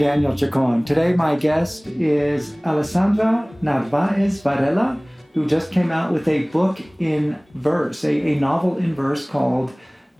Daniel Chacon. Today, my guest is Alessandra Narvaez Varela, who just came out with a book in verse, a, a novel in verse called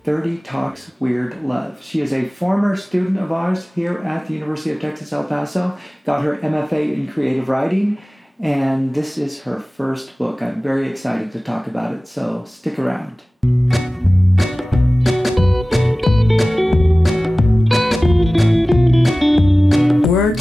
30 Talks Weird Love. She is a former student of ours here at the University of Texas El Paso, got her MFA in creative writing, and this is her first book. I'm very excited to talk about it, so stick around.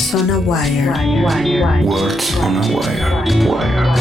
Words on a wire. Words on a wire. Wire.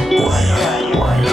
Wire.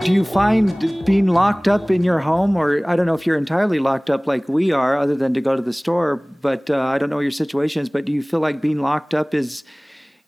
Do you find being locked up in your home, or I don't know if you're entirely locked up like we are, other than to go to the store, but uh, I don't know what your situation is, but do you feel like being locked up is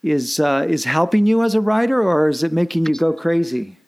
is uh, is helping you as a writer, or is it making you go crazy?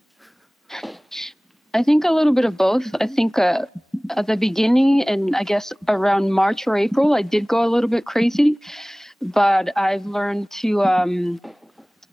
I think a little bit of both. I think uh, at the beginning, and I guess around March or April, I did go a little bit crazy. But I've learned to, um,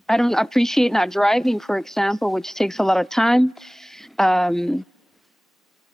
I don't appreciate not driving, for example, which takes a lot of time. Um,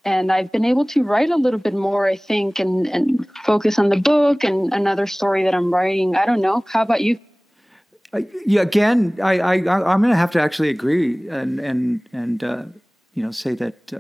and I've been able to write a little bit more, I think, and, and focus on the book and another story that I'm writing. I don't know. How about you? Uh, yeah, again, I, I I'm going to have to actually agree and and and uh, you know say that uh,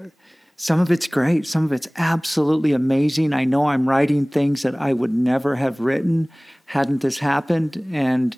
some of it's great, some of it's absolutely amazing. I know I'm writing things that I would never have written hadn't this happened, and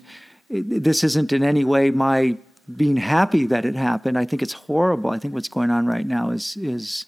this isn't in any way my being happy that it happened. I think it's horrible. I think what's going on right now is is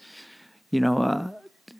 you know. Uh,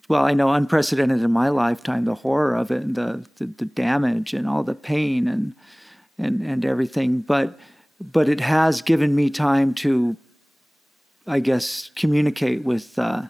well, I know unprecedented in my lifetime, the horror of it and the, the, the damage and all the pain and and and everything but but it has given me time to i guess communicate with uh,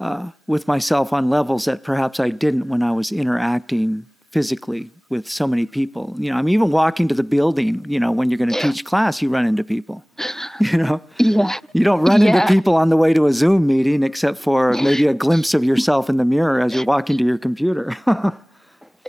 uh, with myself on levels that perhaps i didn't when i was interacting physically with so many people you know i'm even walking to the building you know when you're going to teach class you run into people you know Yeah. you don't run Yeah. into people on the way to a zoom meeting except for maybe a glimpse of yourself in the mirror as you're walking to your computer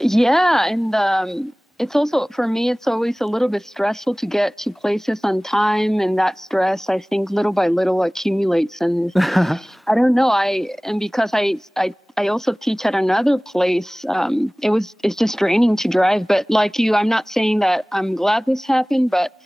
Yeah, and um, it's also for me. It's always a little bit stressful to get to places on time, and that stress, I think, little by little accumulates. And I don't know. I and because I I I also teach at another place. Um, it was it's just draining to drive. But like you, I'm not saying that I'm glad this happened, but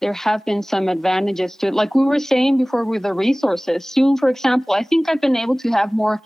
there have been some advantages to it. Like we were saying before with the resources. Zoom, for example, I think I've been able to have more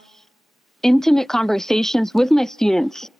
intimate conversations with my students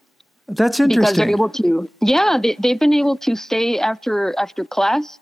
that's interesting. because they're able to yeah they, they've been able to stay after after class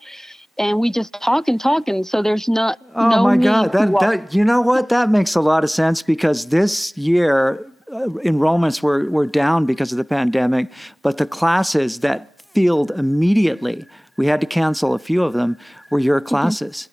and we just talk and talk and so there's not Oh no my God! That that you know what? That makes a lot of sense because this year uh, enrollments were were down because of the pandemic, but the classes that filled immediately, we had to cancel a few of them. Were Mm-hmm. your classes?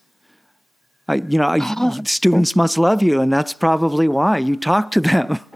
I, you know, I, Oh. students must love you, and that's probably why you talk to them.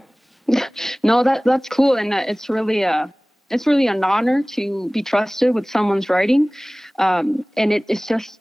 no that that's cool and it's really a it's really an honor to be trusted with someone's writing um, and it, it's just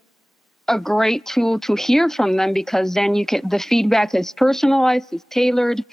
a great tool to hear from them because then you get the feedback is personalized is tailored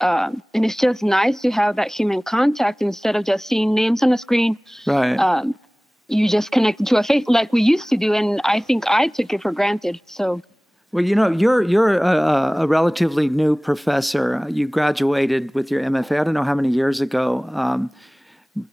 um, and it's just nice to have that human contact instead of just seeing names on a screen Right. um, you just connect to a face like we used to do and i think i took it for granted so Well, you know, you're you're a, a relatively new professor. You graduated with your MFA. I don't know how many years ago, um,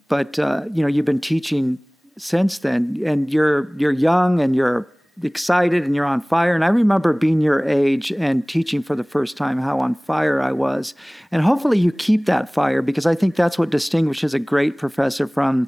but uh, you know, you've been teaching since then, and you're you're young and you're excited and you're on fire. And I remember being your age and teaching for the first time how on fire I was. And hopefully, you keep that fire because I think that's what distinguishes a great professor from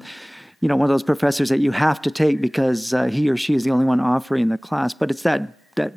you know, one of those professors that you have to take because uh, he or she is the only one offering the class. But it's that that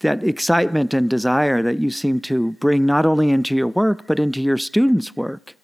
that excitement and desire that you seem to bring not only into your work but into your students' work.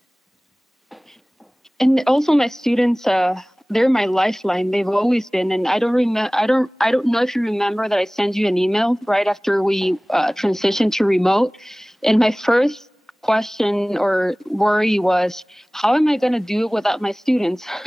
and also my students uh they're my lifeline. They've always been and i don't remember i don't i don't know if you remember that i sent you an email right after we uh, transitioned to remote. And my first question or worry was how am i going to do it without my students?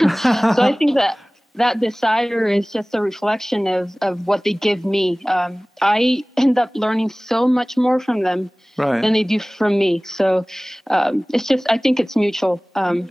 So i think that that desire is just a reflection of, of what they give me um, i end up learning so much more from them Right. than they do from me. So um, it's just, I think it's mutual. Um,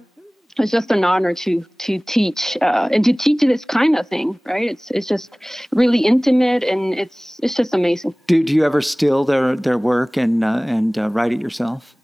it's just an honor to to teach uh, and to teach this kind of thing, right? It's it's just really intimate and it's it's just amazing. Do, do you ever steal their, their work and uh, and uh, write it yourself?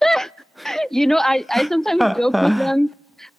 you know, I, I sometimes joke with them,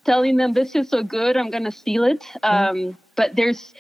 telling them this is so good, I'm gonna steal it. Um, but there's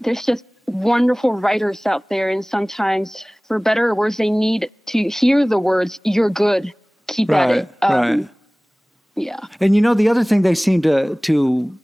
there's just wonderful writers out there, and sometimes, for better or worse, they need to hear the words "You're good, keep at it." Um, right. Yeah. And you know, the other thing they seem to to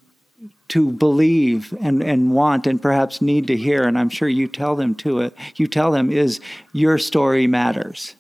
to believe and and want and perhaps need to hear, and I'm sure you tell them to it. You tell them is your story matters.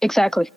Exactly.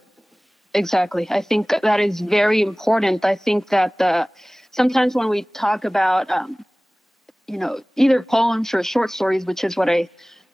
Exactly. I think that is very important. I think that the, sometimes when we talk about, um, you know, either poems or short stories, which is what I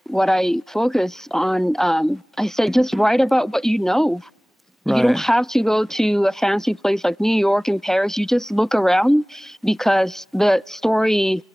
what I focus on, um, I said just write about what you know. You don't have to go to a fancy place like New York and Paris. You just look around because the story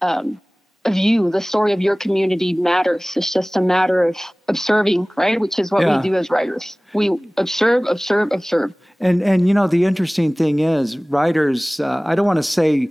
um, of you, the story of your community matters. It's just a matter of observing, right? Which is what Yeah. we do as writers. We observe, observe, observe. And and you know the interesting thing is writers. Uh, I don't want to say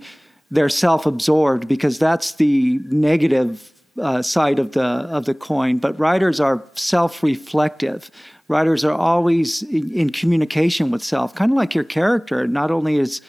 they're self-absorbed because that's the negative uh, side of the of the coin. But writers are self-reflective. Writers are always in, in communication with self, kind of like your character. Not only is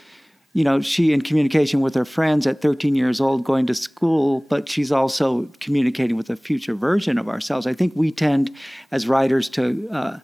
you know she in communication with her friends at 13 years old going to school but she's also communicating with a future version of ourselves. I think we tend as writers to uh,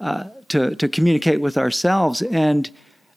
uh, to to communicate with ourselves. And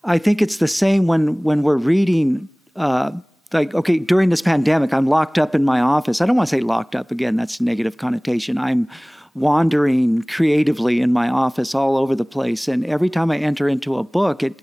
i think it's the same when when we're reading uh, like okay during this pandemic i'm locked up in my office. I don't want to say locked up again that's negative connotation. I'm wandering creatively in my office all over the place. And every time i enter into a book it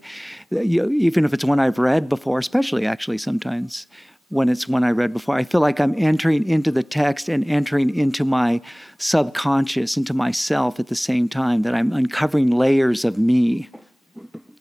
you even if it's one i've read before especially actually sometimes when it's one i read before i feel like i'm entering into the text and entering into my subconscious into myself at the same time that i'm uncovering layers of me.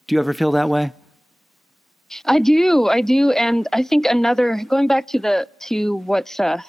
Do you ever feel that way? I do, I do, and I think another going back to the to what's uh,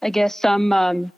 I guess some um,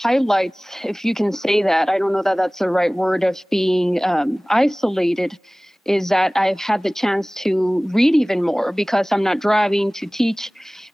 highlights, if you can say that. I don't know that that's the right word of being um, isolated. Is that I've had the chance to read even more because I'm not driving to teach,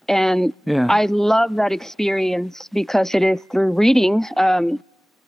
and Yeah. I love that experience because it is through reading um,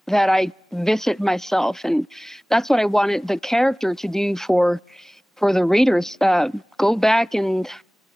that I visit myself, and that's what I wanted the character to do for for the readers. Uh, go back and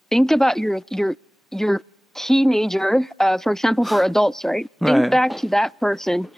think about your your your teenager, uh, for example, for adults, right? Right. Think back to that person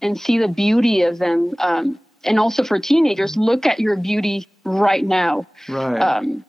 and see the beauty of them. Um, and also for teenagers, look at your beauty right now right um,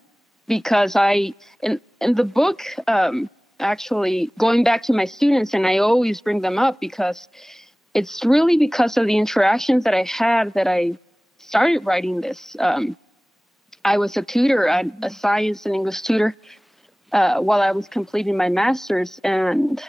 because I in in the book um, actually going back to my students and I always bring them up because it's really because of the interactions that I had that I started writing this. Um, I was a tutor, a, a science and English tutor, uh, while I was completing my master's, and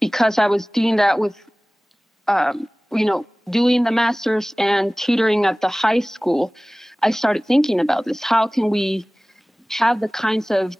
because I was doing that with, um, you know, doing the master's and tutoring at the high school, I started thinking about this. How can we have the kinds of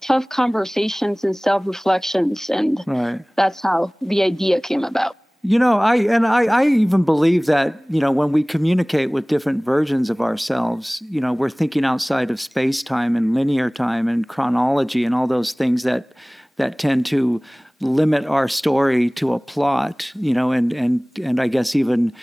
tough conversations and self reflections? And right that's how the idea came about. You know, I and I, I even believe that you know when we communicate with different versions of ourselves, you know, we're thinking outside of space time and linear time and chronology and all those things that that tend to limit our story to a plot. You know, and and and I guess even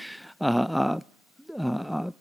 uh, uh, uh,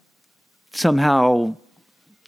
somehow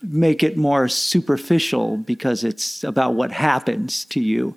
make it more superficial because it's about what happens to you.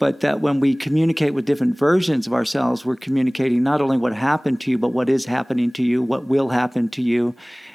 But that when we communicate with different versions of ourselves, we're communicating not only what happened to you, but what is happening to you, what will happen to you.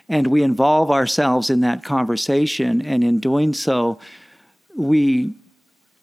And we involve ourselves in that conversation. And in doing so, we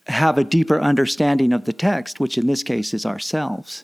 have a deeper understanding of the text, which in this case is ourselves.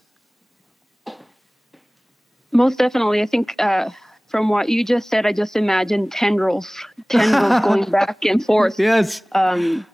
Most definitely. I think uh, from what you just said, I just imagined tendrils, tendrils going back and forth. Yes. Um,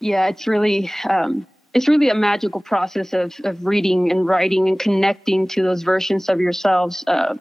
yeah, it's really um, it's really a magical process of of reading and writing and connecting to those versions of yourselves uh,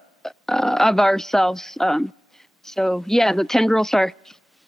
uh, of ourselves. Um, so yeah, the tendrils are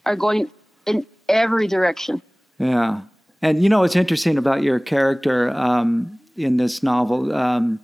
are going in every direction. Yeah. And you know what's interesting about your character um, in this novel? Um,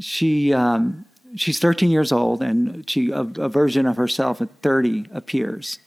she um, she's 13 years old, and she a, a version of herself at 30 appears,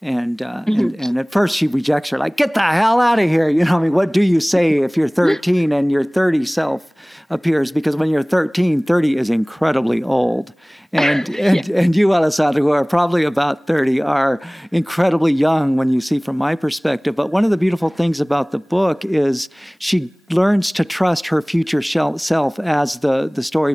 And, uh, and and at first she rejects her, like, get the hell out of here. You know, I mean, what do you say if you're 13 and your 30 self appears? Because when you're 13, 30 is incredibly old. And and, and you, Alessandra, who are probably about 30, are incredibly young when you see from my perspective. But one of the beautiful things about the book is she learns to trust her future self as the, the story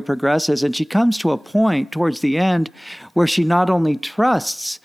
progresses. And she comes to a point towards the end where she not only trusts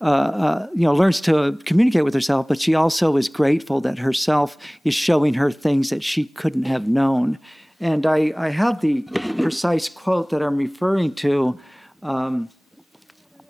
uh, uh, you know, learns to communicate with herself, but she also is grateful that herself is showing her things that she couldn't have known. And I, I have the precise quote that I'm referring to um,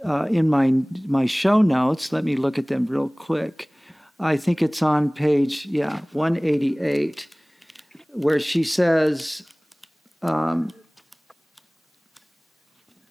uh, in my my show notes. Let me look at them real quick. I think it's on page yeah 188, where she says. Um,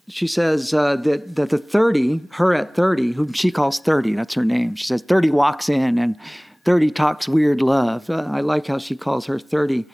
she says uh, that that the 30, her at 30, whom she calls 30, that's her name. She says 30 walks in and 30 talks weird love. Uh, I like how she calls her 30.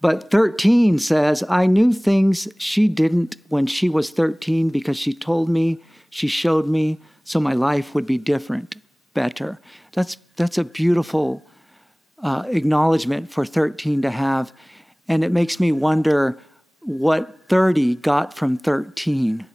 But 13 says, I knew things she didn't when she was 13 because she told me, she showed me, so my life would be different, better. That's, that's a beautiful uh, acknowledgement for 13 to have. And it makes me wonder what 30 got from 13.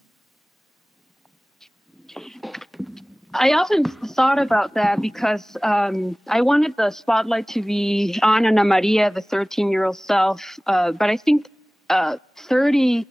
I often thought about that because um, I wanted the spotlight to be on Ana Maria, the 13 year old self. Uh, but I think uh, 30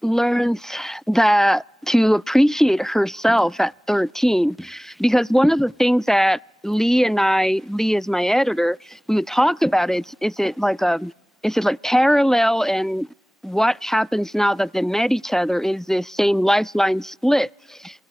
learns that to appreciate herself at 13. Because one of the things that Lee and I, Lee is my editor, we would talk about it. Is it like a, is it like parallel and what happens now that they met each other is this same lifeline split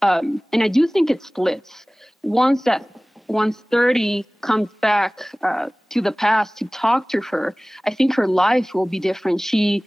um, and I do think it splits. Once that once 30 comes back uh, to the past to talk to her, I think her life will be different. She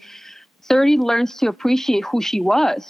30 learns to appreciate who she was.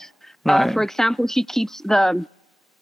Uh, right. Uh, for example, she keeps the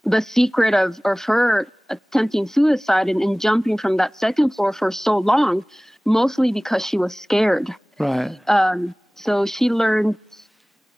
the secret of, of her attempting suicide and, and jumping from that second floor for so long, mostly because she was scared. Right. Um, so she learned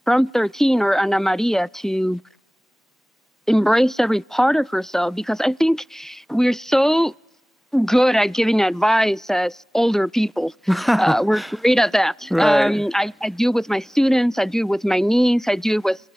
from 13 or Ana Maria to embrace every part of herself because I think we're so good at giving advice as older people. Uh, we're great at that. Right. Um, I, I do it with my students, I do it with my niece, I do it with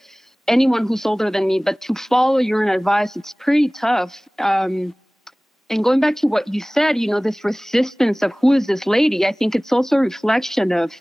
anyone who's older than me. But to follow your own advice, it's pretty tough. Um, and going back to what you said, you know, this resistance of who is this lady, I think it's also a reflection of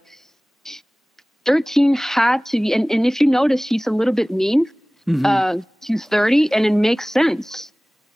13 had to be, and, and if you notice, she's a little bit mean mm-hmm. uh, to 30, and it makes sense.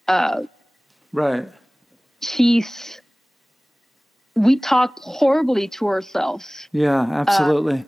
Uh, right. She's, we talk horribly to ourselves. Yeah, absolutely. Uh,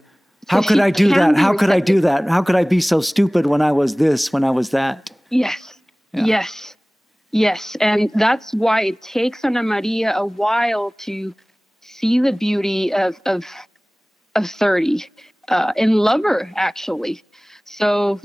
How could I do that? How could I do that? How could I be so stupid when I was this, when I was that? Yes. Yeah. Yes. Yes. And that's why it takes Ana Maria a while to see the beauty of, of, of 30 uh, and love her, actually. So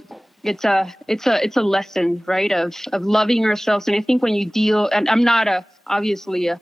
it's a it's a it's a lesson right of of loving ourselves and i think when you deal and i'm not a obviously a,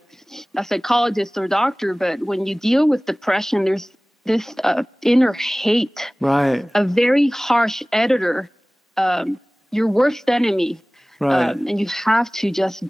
a psychologist or doctor but when you deal with depression there's this uh, inner hate. Right. A very harsh editor um, your worst enemy. Right. Um, and you have to just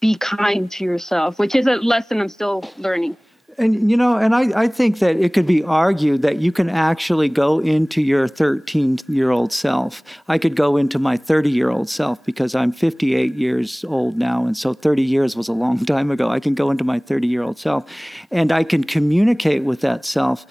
be kind to yourself which is a lesson i'm still learning and you know, and I, I think that it could be argued that you can actually go into your 13 year old self. I could go into my 30 year old self because I'm 58 years old now. And so 30 years was a long time ago. I can go into my 30 year old self and I can communicate with that self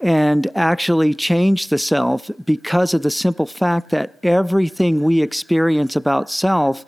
and actually change the self because of the simple fact that everything we experience about self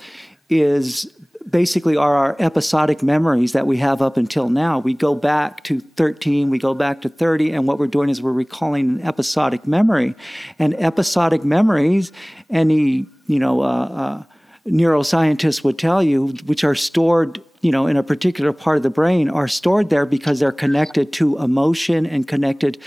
is basically are our episodic memories that we have up until now. We go back to 13, we go back to 30, and what we're doing is we're recalling an episodic memory. And episodic memories, any you know uh, uh, neuroscientist would tell you, which are stored you know in a particular part of the brain, are stored there because they're connected to emotion and connected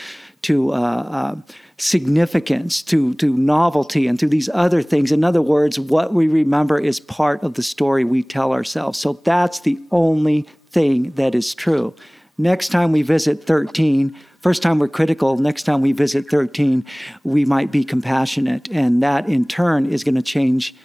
to uh, uh significance, to, to novelty, and to these other things. In other words, what we remember is part of the story we tell ourselves. So that's the only thing that is true. Next time we visit 13, first time we're critical, next time we visit 13, we might be compassionate. And that in turn is going to change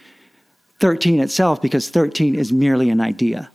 13 itself because 13 is merely an idea.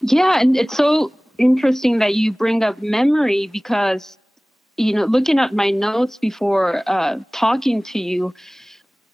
Yeah, and it's so interesting that you bring up memory because, you know, looking at my notes before uh, talking to you,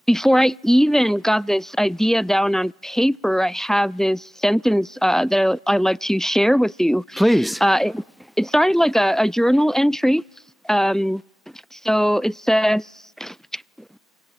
before I even got this idea down on paper, I have this sentence uh, that I'd like to share with you. Please. Uh, it, it, started like a, a journal entry. Um, so it says,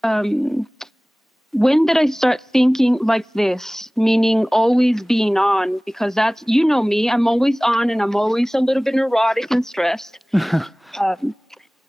um, when did I start thinking like this? Meaning always being on, because that's, you know me, I'm always on and I'm always a little bit neurotic and stressed. um,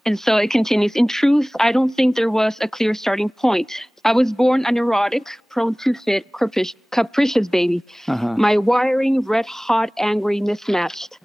and so it continues. In truth, I don't think there was a clear starting point. I was born a neurotic, prone to fit, capricious, capricious baby. Uh-huh. My wiring, red hot, angry, mismatched.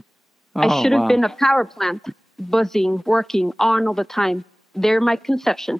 Oh, I should have wow. been a power plant, buzzing, working on all the time. There, my conception.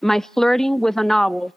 My flirting with a novel,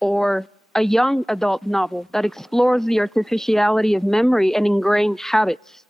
or a young adult novel that explores the artificiality of memory and ingrained habits.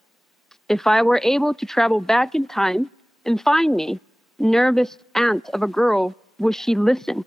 If I were able to travel back in time and find me, nervous aunt of a girl, would she listen?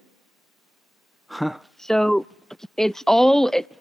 Huh. So it's all, it,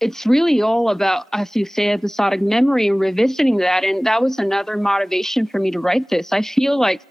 it's really all about, as you say, episodic memory and revisiting that. And that was another motivation for me to write this. I feel like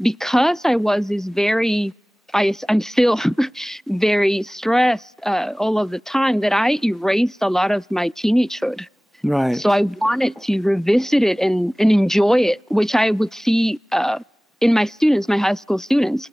because I was this very I, I'm still very stressed uh, all of the time that I erased a lot of my teenagehood. Right. So I wanted to revisit it and, and enjoy it, which I would see uh, in my students, my high school students.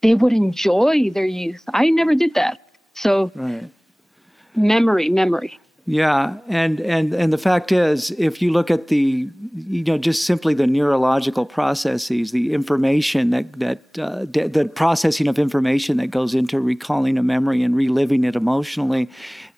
They would enjoy their youth. I never did that. So, right. memory, memory. Yeah, and and and the fact is, if you look at the, you know, just simply the neurological processes, the information that that uh, the processing of information that goes into recalling a memory and reliving it emotionally,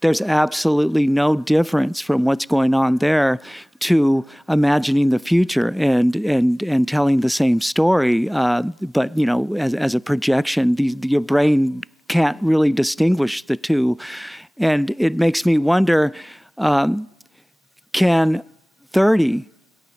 there's absolutely no difference from what's going on there to imagining the future and and and telling the same story, uh, but you know, as as a projection, the, your brain can't really distinguish the two and it makes me wonder um, can 30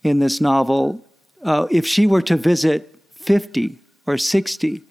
in this novel, uh, if she were to visit 50 or 60,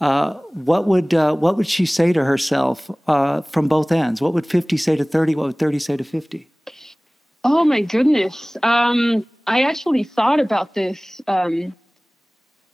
uh, what would uh, what would she say to herself uh, from both ends? What would 50 say to 30? What would 30 say to 50? Oh my goodness! Um, I actually thought about this. Um,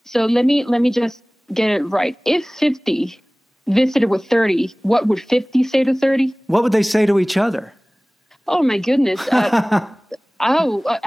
so let me let me just get it right. If 50 visited with 30, what would 50 say to 30? What would they say to each other? Oh my goodness. Uh, oh, uh,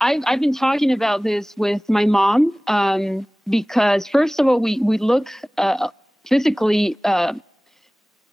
I've, I've been talking about this with my mom um, because, first of all, we, we look uh, physically, uh,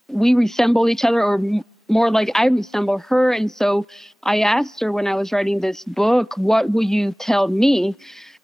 we resemble each other, or more like I resemble her. And so I asked her when I was writing this book, What will you tell me?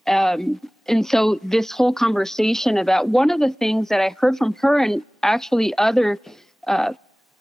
Um, and so this whole conversation about one of the things that I heard from her and actually other uh,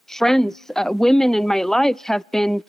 friends, uh, women in my life have been,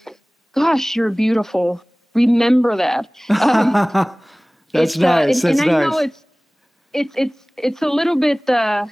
"Gosh, you're beautiful. Remember that." Um, That's nice. Uh, and, That's and nice. I know it's it's it's it's a little bit. Uh,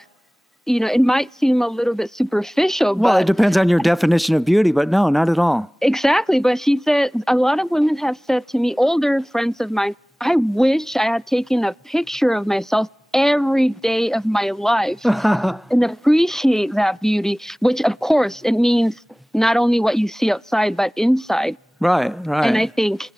you know, it might seem a little bit superficial. Well, it depends on your definition of beauty, but no, not at all. Exactly. But she said, a lot of women have said to me, older friends of mine, I wish I had taken a picture of myself every day of my life and appreciate that beauty, which of course it means not only what you see outside, but inside. Right, right. And I think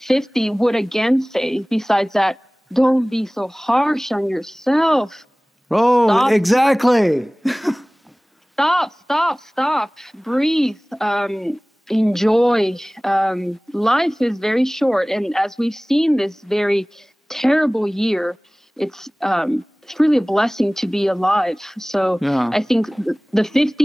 50 would again say, besides that, don't be so harsh on yourself. Oh, stop. exactly. stop, stop, stop. Breathe. Um, enjoy. Um, life is very short, and as we've seen this very terrible year, it's um, it's really a blessing to be alive. So yeah. I think the 50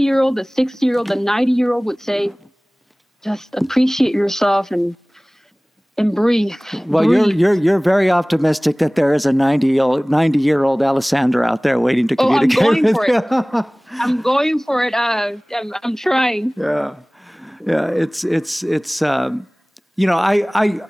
year old, the 60 year old, the 90 year old would say, just appreciate yourself and and breathe. Well, breathe. you're you're you're very optimistic that there is a 90 year old 90 year old Alessandra out there waiting to communicate. Oh, I'm going for it. I'm going for it. Uh, I'm, I'm trying. Yeah yeah, it's it's it's um, you know I I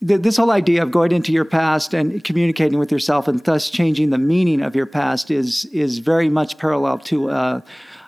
this whole idea of going into your past and communicating with yourself and thus changing the meaning of your past is is very much parallel to uh,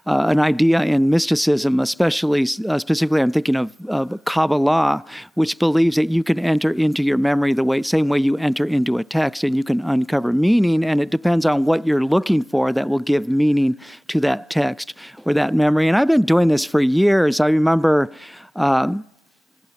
uh, an idea in mysticism, especially uh, specifically, I'm thinking of, of Kabbalah, which believes that you can enter into your memory the way same way you enter into a text, and you can uncover meaning, and it depends on what you're looking for that will give meaning to that text or that memory. And I've been doing this for years. I remember. Um,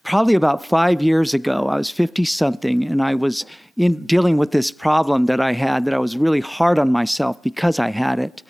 probably about five years ago, I was 50 something, and I was in dealing with this problem that I had that I was really hard on myself because I had it.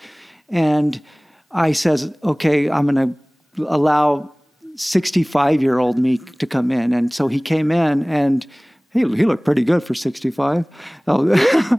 And I says, okay, I'm going to allow 65 year old me to come in. And so he came in and he, he looked pretty good for 65. Oh.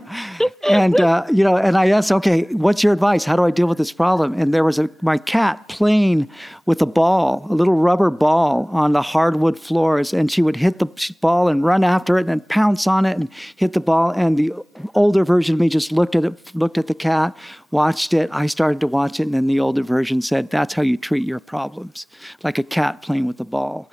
and, uh, you know, and I asked, okay, what's your advice? How do I deal with this problem? And there was a, my cat playing with a ball, a little rubber ball on the hardwood floors. And she would hit the ball and run after it and pounce on it and hit the ball. And the older version of me just looked at it, looked at the cat, watched it. I started to watch it. And then the older version said, that's how you treat your problems, like a cat playing with a ball.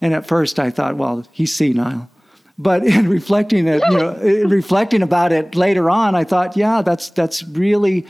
And at first I thought, well, he's senile. But in reflecting it, you know, reflecting about it later on, I thought, yeah, that's that's really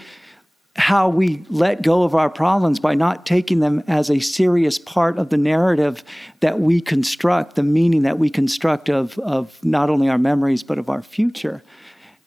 how we let go of our problems by not taking them as a serious part of the narrative that we construct, the meaning that we construct of of not only our memories but of our future.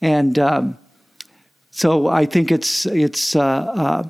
And um, so I think it's it's uh, uh,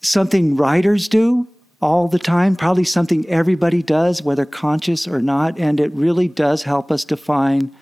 something writers do all the time, probably something everybody does, whether conscious or not. And it really does help us define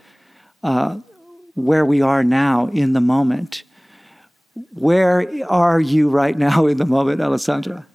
uh, where we are now in the moment. Where are you right now in the moment, Alessandra?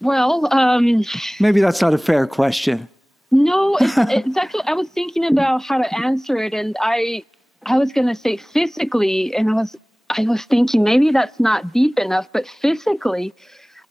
Well, um, maybe that's not a fair question. No, it's, it's actually, I was thinking about how to answer it, and I, I was going to say physically, and I was I was thinking maybe that's not deep enough, but physically,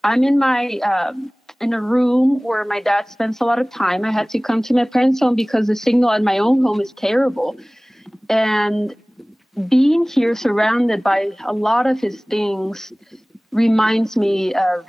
I'm in my um, in a room where my dad spends a lot of time. I had to come to my parents' home because the signal at my own home is terrible, and being here surrounded by a lot of his things reminds me of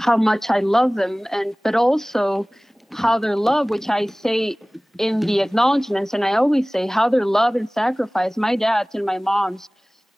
how much I love them, and but also how their love, which I say in the acknowledgments, and I always say how their love and sacrifice, my dad's and my mom's,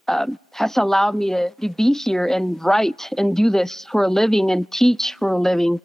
um, has allowed me to, to be here and write and do this for a living and teach for a living.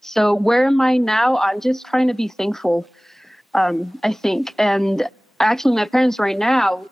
So where am I now? I'm just trying to be thankful, um, I think. And actually, my parents right now,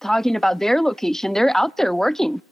talking about their location, they're out there working.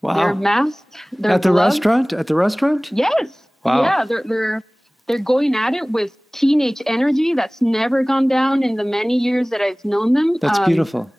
Wow. They're masked. They're at the gloved. restaurant? At the restaurant? Yes. Wow. Yeah, they're they're they're going at it with teenage energy that's never gone down in the many years that I've known them. That's um, beautiful.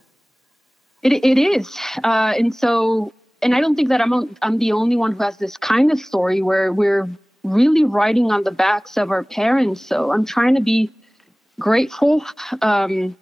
It, it is. Uh, and so, and I don't think that I'm, I'm the only one who has this kind of story where we're really riding on the backs of our parents. So I'm trying to be grateful um,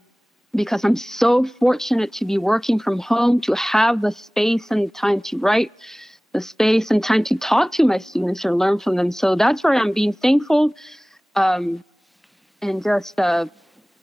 because I'm so fortunate to be working from home, to have the space and time to write the space and time to talk to my students or learn from them. So that's where I'm being thankful um, and just uh,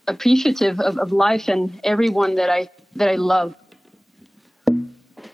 appreciative of, of life and everyone that I that I love.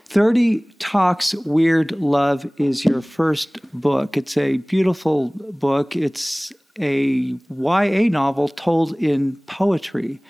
30 Talks Weird Love is your first book. It's a beautiful book. It's a YA novel told in poetry.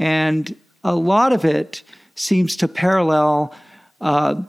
And a lot of it seems to parallel uh,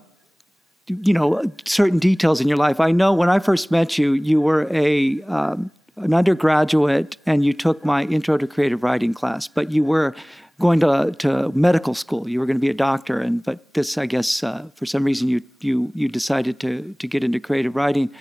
you know certain details in your life. I know when I first met you, you were a um, an undergraduate and you took my intro to creative writing class, but you were going to, to medical school. You were going to be a doctor, and but this, I guess, uh, for some reason, you you you decided to to get into creative writing.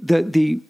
The the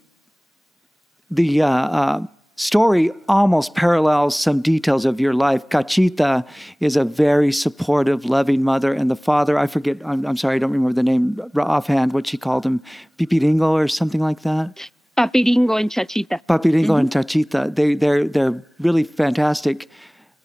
the uh, uh, story almost parallels some details of your life. Cachita is a very supportive, loving mother, and the father, I forget, I'm, I'm sorry, I don't remember the name offhand, what she called him, Pipiringo or something like that. Papiringo and Chachita. Papiringo mm-hmm. and Chachita. They, they're, they're really fantastic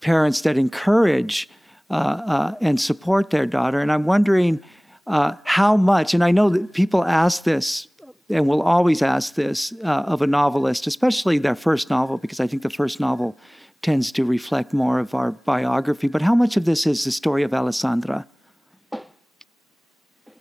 parents that encourage uh, uh, and support their daughter. And I'm wondering uh, how much, and I know that people ask this and will always ask this uh, of a novelist, especially their first novel, because I think the first novel tends to reflect more of our biography. But how much of this is the story of Alessandra?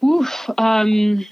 Oof, um,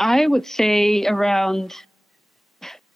I would say around.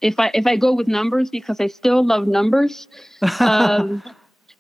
If I if I go with numbers because I still love numbers, um,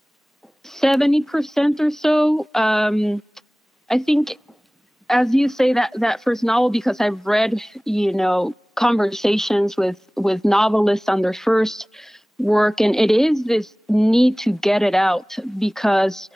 seventy um, percent or so. Um, I think, as you say that that first novel, because I've read, you know, conversations with with novelists on their first work, and it is this need to get it out because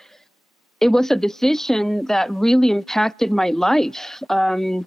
it was a decision that really impacted my life. Um,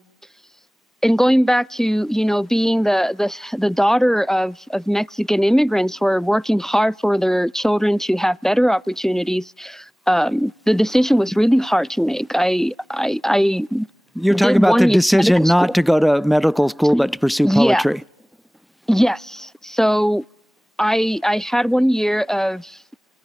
and going back to you know being the the, the daughter of, of Mexican immigrants who are working hard for their children to have better opportunities, um, the decision was really hard to make. I I, I you're talking about the decision not to go to medical school but to pursue poetry. Yeah. Yes. So I I had one year of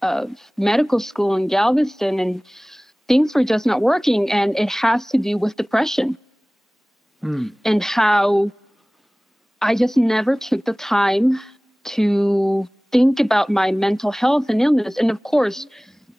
of medical school in Galveston and things were just not working and it has to do with depression mm. and how I just never took the time to think about my mental health and illness. And of course,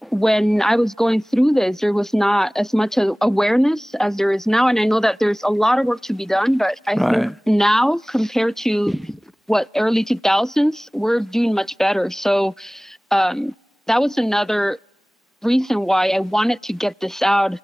when I was going through this, there was not as much awareness as there is now. And I know that there's a lot of work to be done, but I right. think now compared to what early 2000s, we're doing much better. So um, that was another reason why I wanted to get this out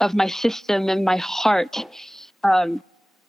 of my system and my heart um,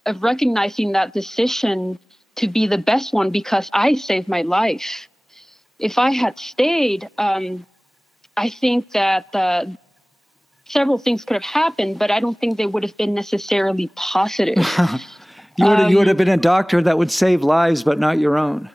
of recognizing that decision to be the best one because I saved my life. If I had stayed, um, I think that uh, several things could have happened, but I don't think they would have been necessarily positive. you, would, um, you would have been a doctor that would save lives, but not your own.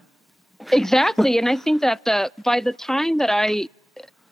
Exactly, and I think that the by the time that I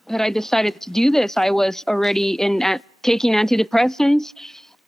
that I decided to do this, I was already in uh, taking antidepressants.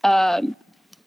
Um,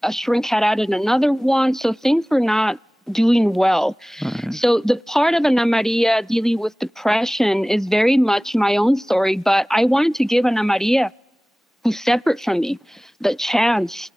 a shrink had added another one, so things were not doing well. Right. So the part of Ana Maria dealing with depression is very much my own story, but I wanted to give Ana Maria, who's separate from me, the chance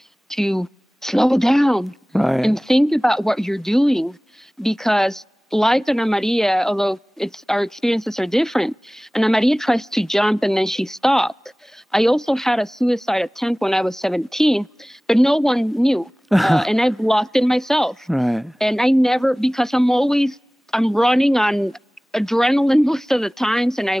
to slow down right. and think about what you're doing because like Ana Maria, although it's our experiences are different, Ana Maria tries to jump and then she stopped. I also had a suicide attempt when I was 17, but no one knew. Uh, and I blocked it myself. Right. And I never, because I'm always, I'm running on adrenaline most of the times and I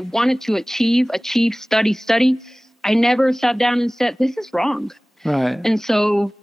wanted to achieve, achieve, study, study. I never sat down and said, this is wrong. Right. And so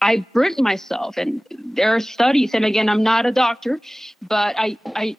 I burnt myself. And there are studies, and again, I'm not a doctor, but I, I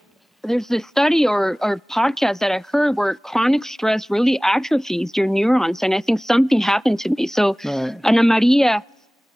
there's this study or, or podcast that I heard where chronic stress really atrophies your neurons. And I think something happened to me. So right. Ana Maria,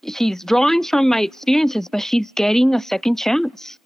she's drawing from my experiences, but she's getting a second chance.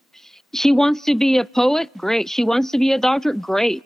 She wants to be a poet, great. She wants to be a doctor, great.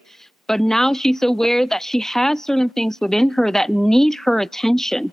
But now she's aware that she has certain things within her that need her attention.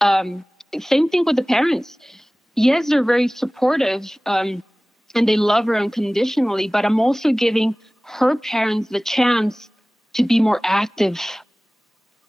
Um, same thing with the parents. Yes, they're very supportive. Um, and they love her unconditionally. But I'm also giving her parents the chance to be more active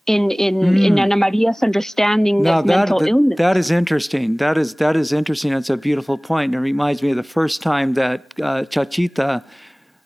in in mm. in Ana Maria's understanding now of that, mental that, illness. That is interesting. That is that is interesting. That's a beautiful point. It reminds me of the first time that uh, Chachita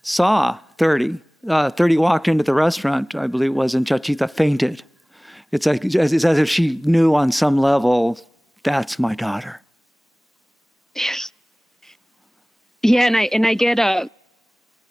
saw 30. Uh, 30 walked into the restaurant, I believe it was, and Chachita fainted. It's like it's as if she knew on some level that's my daughter. Yes. Yeah, and I and I get a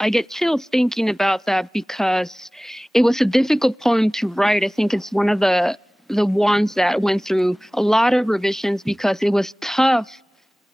uh, get chills thinking about that because it was a difficult poem to write. I think it's one of the the ones that went through a lot of revisions because it was tough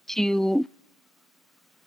to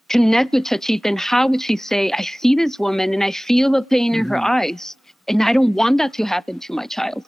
connect with Chachita and how would she say, I see this woman and I feel the pain mm-hmm. in her mm-hmm. eyes and I don't want that to happen to my child.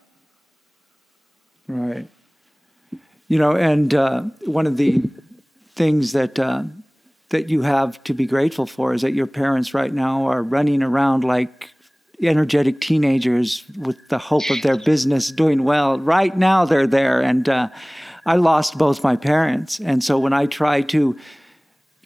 Right. You know, and uh, one of the things that uh, that you have to be grateful for is that your parents right now are running around like energetic teenagers with the hope of their business doing well. Right now, they're there. And uh, I lost both my parents. And so when I try to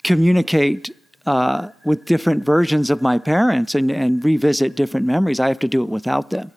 communicate uh, with different versions of my parents and, and revisit different memories, I have to do it without them.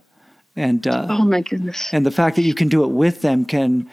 And uh, oh my goodness! And the fact that you can do it with them can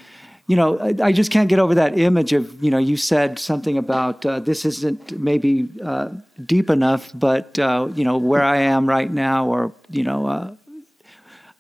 you know, I, I, just can't get over that image of, you know, you said something about uh, this isn't maybe uh, deep enough, but, uh, you know, where I am right now or, you know, uh,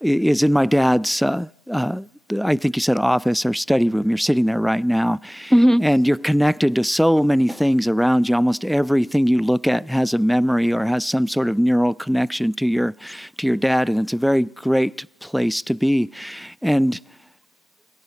is in my dad's, uh, uh, I think you said office or study room. You're sitting there right now mm-hmm. and you're connected to so many things around you. Almost everything you look at has a memory or has some sort of neural connection to your, to your dad. And it's a very great place to be. And,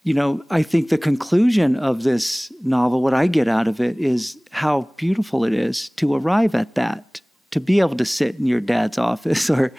you know, I think the conclusion of this novel, what I get out of it, is how beautiful it is to arrive at that, to be able to sit in your dad's office or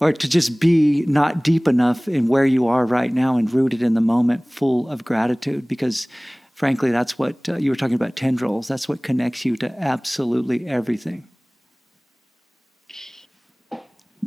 or to just be not deep enough in where you are right now and rooted in the moment full of gratitude. Because frankly that's what uh, you were talking about tendrils. That's what connects you to absolutely everything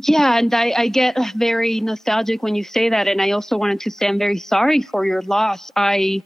yeah and I, I get very nostalgic when you say that and i also wanted to say i'm very sorry for your loss i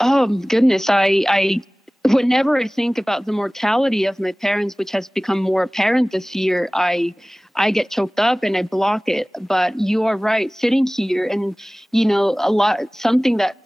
oh goodness i i whenever i think about the mortality of my parents which has become more apparent this year i I get choked up and I block it. But you are right, sitting here and you know a lot something that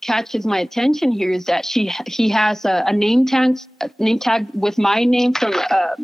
catches my attention here is that she he has a, a name tag a name tag with my name from uh,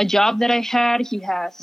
a job that I had. He has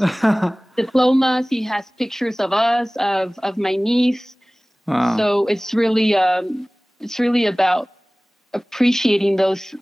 diplomas. He has pictures of us of of my niece. Wow. So it's really um, it's really about appreciating those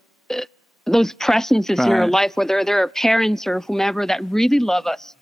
those presences right. in our life, whether they're parents or whomever that really love us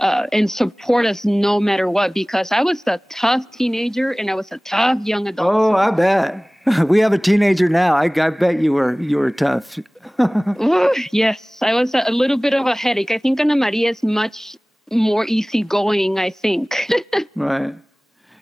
uh, and support us no matter what. Because I was a tough teenager and I was a tough young adult. Oh, I bet. We have a teenager now. I, I bet you were you were tough. Ooh, yes, I was a, little bit of a headache. I think Ana Maria is much more easygoing. I think. right.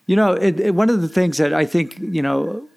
You know, it, it, one of the things that I think you know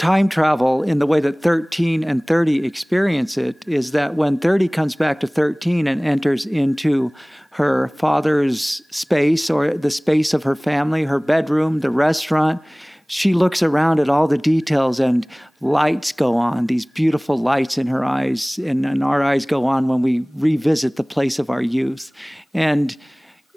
time travel in the way that 13 and 30 experience it is that when 30 comes back to 13 and enters into her father's space or the space of her family, her bedroom, the restaurant, she looks around at all the details and lights go on, these beautiful lights in her eyes, and, and our eyes go on when we revisit the place of our youth. And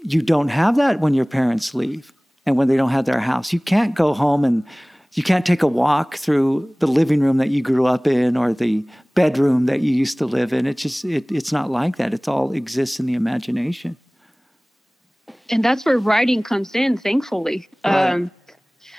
you don't have that when your parents leave and when they don't have their house. You can't go home and you can't take a walk through the living room that you grew up in or the bedroom that you used to live in. It's just it, it's not like that. It all exists in the imagination. And that's where writing comes in, thankfully. Right. Um,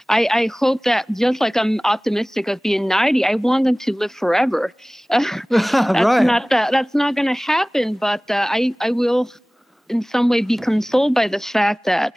I, I, hope that just like I'm optimistic of being 90, I want them to live forever. Uh, that's right. not that, that's not going to happen, but uh, I, I will in some way be consoled by the fact that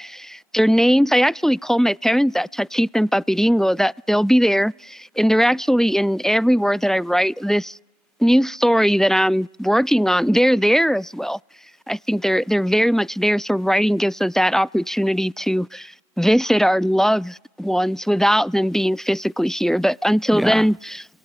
their names. I actually call my parents that Chachita and Papiringo, that they'll be there. And they're actually in every word that I write. This new story that I'm working on, they're there as well. I think they're they're very much there. So writing gives us that opportunity to visit our loved ones without them being physically here. But until yeah. then,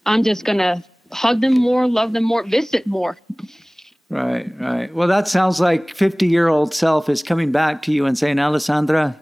I'm just gonna hug them more, love them more, visit more. Right, right. Well, that sounds like 50 year old self is coming back to you and saying, Alessandra,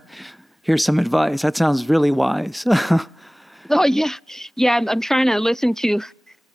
here's some advice. That sounds really wise. oh yeah, yeah. I'm, I'm trying to listen to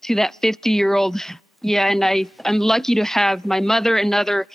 to that 50 year old. Yeah, and I I'm lucky to have my mother and other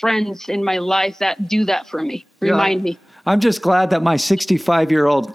friends in my life that do that for me. Remind yeah. me. I'm just glad that my 65 year old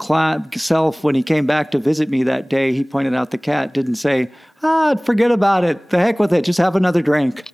self, when he came back to visit me that day, he pointed out the cat, didn't say, ah, forget about it. The heck with it. Just have another drink.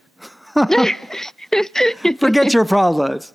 Forget your problems.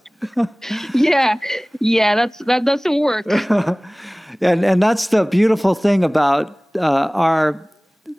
yeah, yeah, that's that doesn't work. and and that's the beautiful thing about uh, our,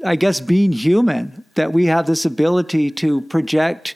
I guess, being human that we have this ability to project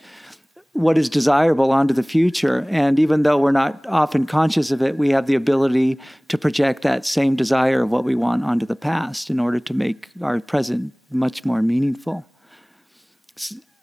what is desirable onto the future. And even though we're not often conscious of it, we have the ability to project that same desire of what we want onto the past in order to make our present much more meaningful.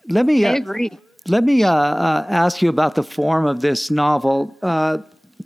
Let me. Uh, I agree. Let me uh, uh, ask you about the form of this novel. Uh,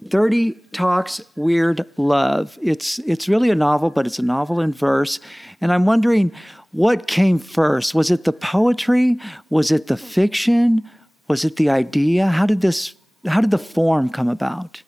30 Talks Weird Love. It's, it's really a novel, but it's a novel in verse. And I'm wondering what came first? Was it the poetry? Was it the fiction? Was it the idea? How did this, how did the form come about?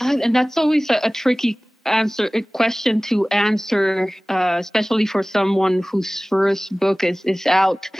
And that's always a, a tricky answer a question to answer, uh, especially for someone whose first book is is out.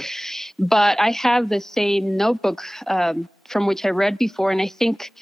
But I have the same notebook um, from which I read before, and I think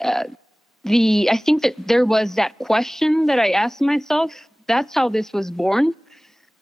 uh, the I think that there was that question that I asked myself. That's how this was born.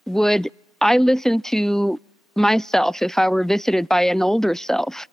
Would I listen to myself if I were visited by an older self?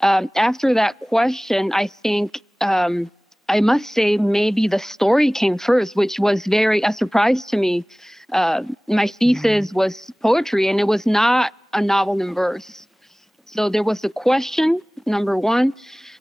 Um, after that question, I think. Um, I must say, maybe the story came first, which was very a surprise to me. Uh, my thesis mm-hmm. was poetry, and it was not a novel in verse. So there was the question, number one.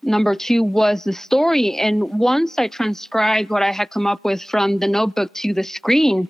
number two was the story. And once I transcribed what I had come up with from the notebook to the screen,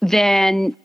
then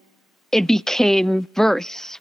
it became verse.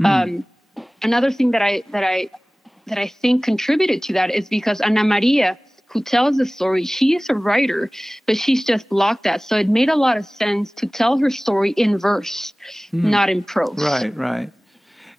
Mm. Um, another thing that I that I that I think contributed to that is because Ana Maria, who tells the story, she is a writer, but she's just blocked that. So it made a lot of sense to tell her story in verse, mm. not in prose. Right, right.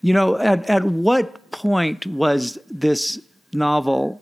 You know, at at what point was this novel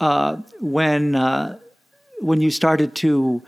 uh, when uh, when you started to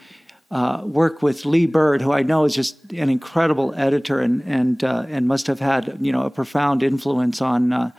uh, work with Lee Byrd, who I know is just an incredible editor and and uh, and must have had you know a profound influence on uh,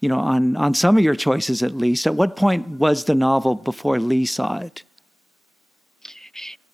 you know on on some of your choices at least. At what point was the novel before Lee saw it?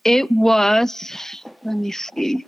It was. Let me see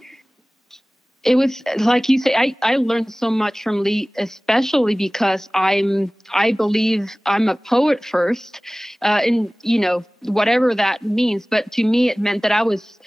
it was like you say I, I learned so much from lee especially because i'm i believe i'm a poet first uh, and you know whatever that means but to me it meant that i was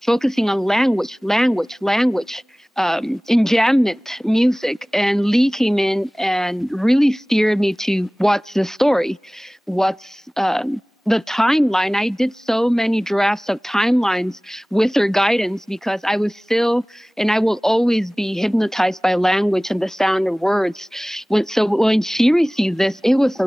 focusing on language language language um, enjambment music and lee came in and really steered me to what's the story what's um, the timeline. I did so many drafts of timelines with her guidance because I was still, and I will always be hypnotized by language and the sound of words. When, so when she received this, it was a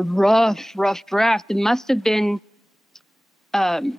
rough, rough draft. It must have been um,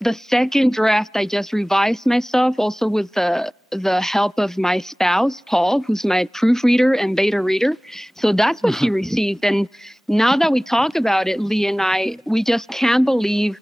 the second draft. I just revised myself, also with the the help of my spouse Paul, who's my proofreader and beta reader. So that's what she received, and now that we talk about it, Lee and I, we just can't believe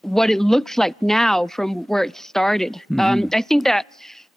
what it looks like now from where it started. Mm-hmm. Um, I think that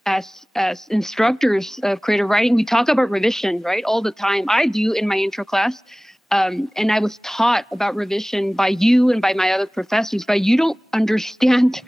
as as instructors of creative writing, we talk about revision, right, all the time. I do in my intro class. Um, and I was taught about revision by you and by my other professors, but you don't understand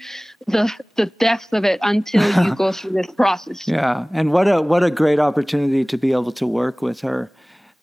the the depth of it until you go through this process. Yeah, and what a what a great opportunity to be able to work with her.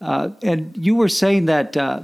Uh, and you were saying that uh,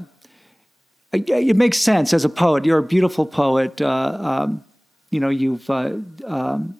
it makes sense as a poet. You're a beautiful poet. Uh, um, you know, you've uh, um,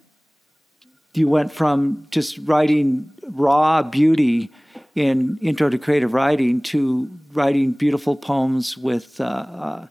you went from just writing raw beauty in Intro to Creative Writing to writing beautiful poems with uh, uh,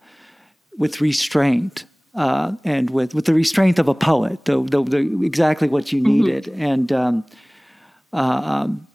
with restraint. and with, with the restraint of a poet, the, the, the exactly what you mm-hmm. needed, mm-hmm. and um, um,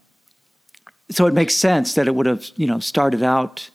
so it makes sense that it would have you know started out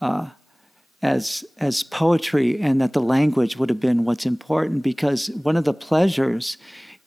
uh, as as poetry and that the language would have been what's important because one of the pleasures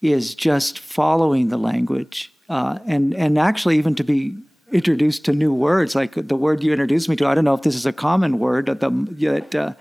is just following the language uh, and and actually even to be introduced to new words like the word you introduced me to I don't know if this is a common word the that uh,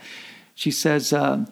she says uh,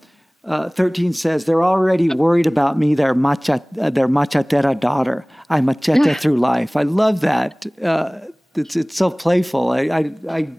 uh, 13 says they're already worried about me their macha uh, their machetera daughter I machete through life I love that uh, it's it's so playful. I, I, I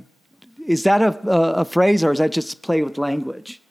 is that a, a, a phrase or is that just play with language?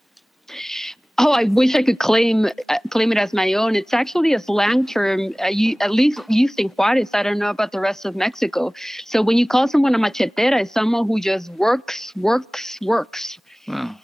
Oh, I wish I could claim uh, claim it as my own. It's actually a slang term, uh, you, at least used in Juarez. I don't know about the rest of Mexico. So when you call someone a machetera, it's someone who just works, works, works. Wow.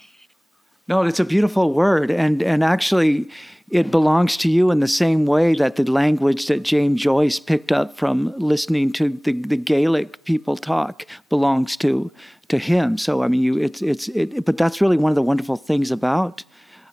No, it's a beautiful word, and and actually, it belongs to you in the same way that the language that James Joyce picked up from listening to the, the Gaelic people talk belongs to to him. So I mean, you it's it's it, but that's really one of the wonderful things about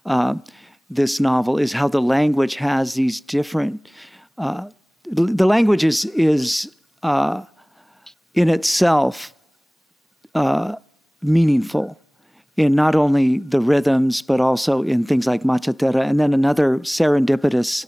uh, this novel is how the language has these different. Uh, the language is is uh, in itself uh, meaningful in not only the rhythms but also in things like machetera. And then another serendipitous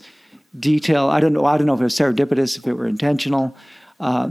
detail i don't know i don't know if it was serendipitous if it were intentional uh,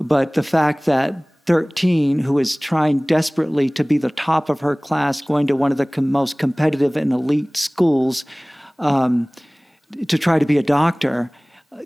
but the fact that 13 who is trying desperately to be the top of her class going to one of the com- most competitive and elite schools um, to try to be a doctor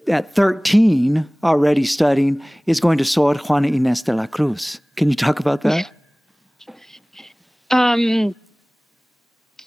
at 13 already studying is going to Sor Juana Inés de la Cruz. Can you talk about that um,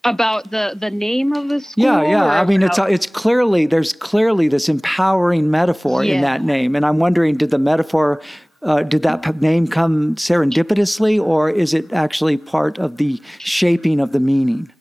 about the the name of the school. Yeah, yeah. I mean, it's it's clearly there's clearly this empowering metaphor yeah. in that name, and I'm wondering, did the metaphor uh, did that name come serendipitously, or is it actually part of the shaping of the meaning?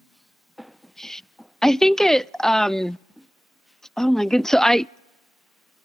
I think it. Um, oh my goodness! So I,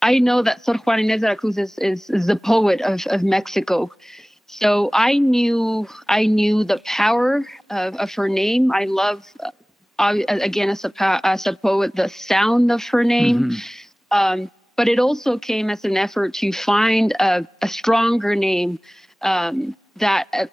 I know that Sor Juana Inés de la Cruz is, is, is the poet of, of Mexico, so I knew I knew the power of, of her name. I love, uh, again, as a, as a poet, the sound of her name. Mm-hmm. Um, but it also came as an effort to find a, a stronger name um, that at,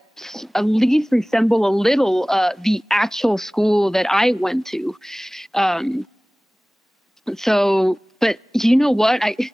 at, least resemble a little uh, the actual school that I went to. Um, so, but you know what? I,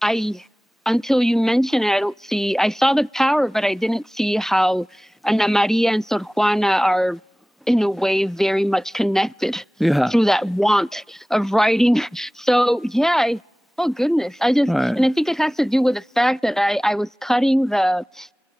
I, until you mention it, I don't see, I saw the power, but I didn't see how Ana Maria and Sor Juana are in a way very much connected yeah. through that want of writing. So yeah, I, oh goodness, I just right. and I think it has to do with the fact that I I was cutting the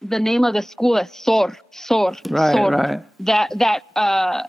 the name of the school as Sor Sor right, Sor right. that that uh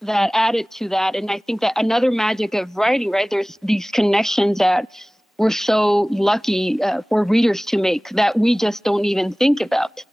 that added to that and I think that another magic of writing right there's these connections that we're so lucky uh, for readers to make that we just don't even think about.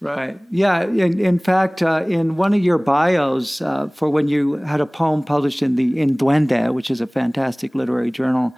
Right. Yeah. In, in fact, uh, in one of your bios uh, for when you had a poem published in the in Duende, which is a fantastic literary journal,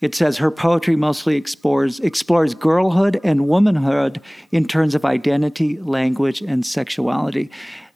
it says her poetry mostly explores explores girlhood and womanhood in terms of identity, language, and sexuality.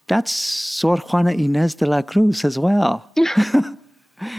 That's Sor Juana Inés de la Cruz as well.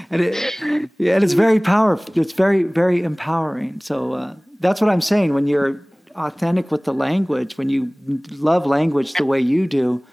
and it, and it's very powerful. It's very, very empowering. So uh, that's what I'm saying. When you're authentic with the language, when you love language the way you do,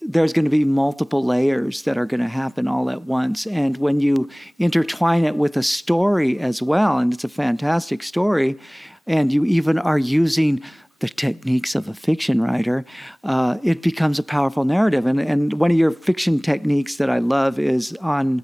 there's going to be multiple layers that are going to happen all at once. And when you intertwine it with a story as well, and it's a fantastic story, and you even are using the techniques of a fiction writer, uh, it becomes a powerful narrative. And, and one of your fiction techniques that I love is on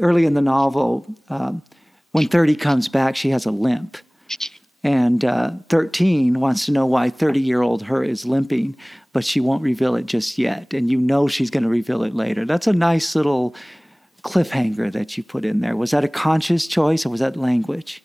early in the novel, um, when 30 comes back, she has a limp. And uh, 13 wants to know why 30 year old her is limping, but she won't reveal it just yet. And you know she's going to reveal it later. That's a nice little cliffhanger that you put in there. Was that a conscious choice or was that language?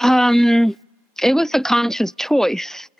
Um, it was a conscious choice.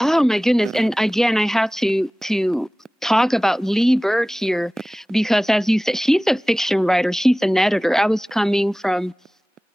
Oh my goodness! And again, I had to to talk about Lee Byrd here because, as you said, she's a fiction writer. She's an editor. I was coming from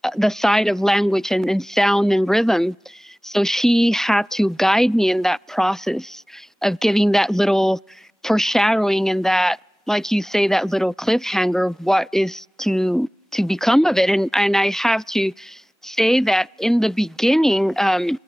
uh, the side of language and, and sound and rhythm, so she had to guide me in that process of giving that little foreshadowing and that, like you say, that little cliffhanger. What is to to become of it? And and I have to say that in the beginning. Um,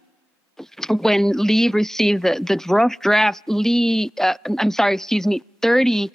when Lee received the, the rough draft, Lee, uh, I'm sorry, excuse me, 30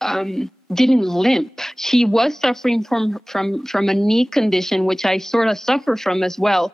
um, didn't limp. He was suffering from, from, from a knee condition, which I sort of suffer from as well.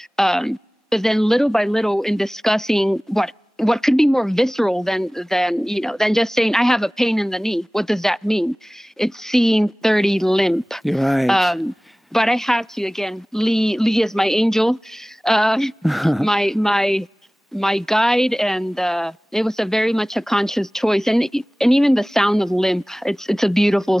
Um, but then little by little in discussing what what could be more visceral than than you know than just saying I have a pain in the knee. What does that mean? It's seeing 30 limp. You're right. Um, but I have to again. Lee Lee is my angel uh, my my my guide, and uh, it was a very much a conscious choice. And and even the sound of limp, it's it's a beautiful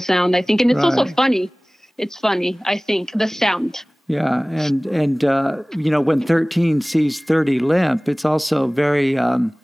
sound, I think, and it's right. also funny. It's funny, I think, the sound. Yeah, and and uh, you know when thirteen sees thirty limp, it's also very. Um,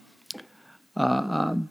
uh, um,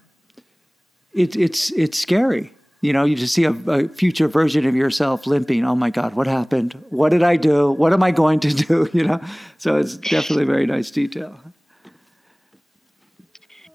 it, it's it's scary you know, you just see a, a, future version of yourself limping. Oh my God, what happened? What did I do? What am I going to do? You know, so it's definitely a very nice detail.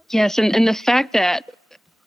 Yes, and, and the fact that,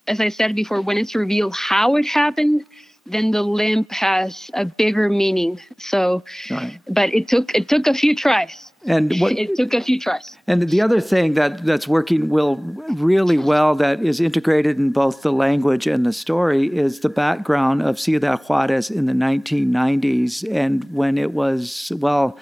as I said before, when it's revealed how it happened, then the limp has a bigger meaning. So, right. but it took it took a few tries and what, it took a few tries. And the other thing that that's working will really well that is integrated in both the language and the story is the background of Ciudad Juarez in the 1990s and when it was well.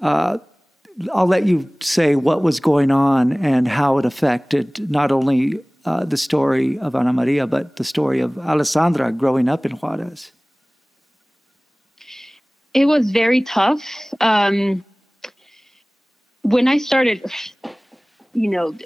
Uh, I'll let you say what was going on and how it affected not only uh, the story of Ana Maria, but the story of Alessandra growing up in Juarez. It was very tough. Um, when I started, you know,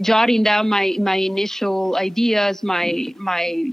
jotting down my my initial ideas, my my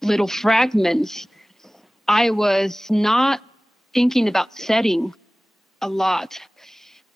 little fragments, I was not thinking about setting a lot.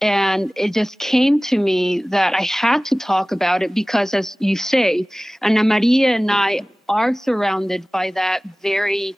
And it just came to me that I had to talk about it because, as you say, Ana Maria and I are surrounded by that very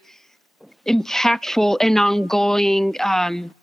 impactful and ongoing um,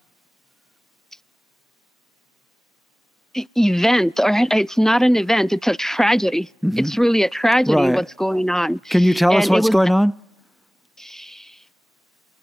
event, or it's not an event. It's a tragedy. It's really a tragedy. Right. What's going on Can you tell us And it what's was- going on?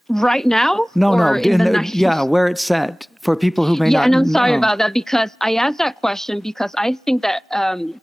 right now? No, no. in in the the- yeah, where it's set for people who may yeah, not. and I'm sorry know. about that because I asked that question because I think that um,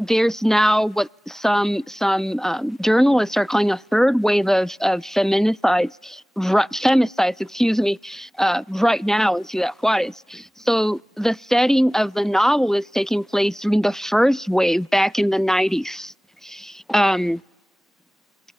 there's now what some some um, journalists are calling a third wave of, of feminicides, ri- femicides, excuse me, uh, right now in Ciudad Juarez. So the setting of the novel is taking place during the first wave back in the 90s. Um,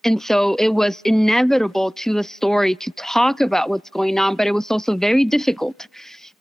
and so it was inevitable to the story to talk about what's going on, but it was also very difficult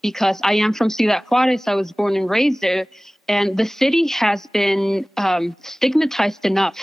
because I am from Ciudad Juarez. I was born and raised there, and the city has been um, stigmatized enough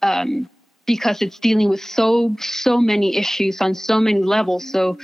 um, because it's dealing with so so many issues on so many levels. So,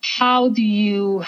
how do you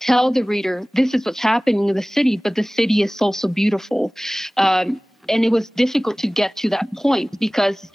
tell the reader this is what's happening in the city, but the city is also beautiful? Um, and it was difficult to get to that point because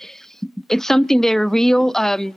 it's something very real. Um,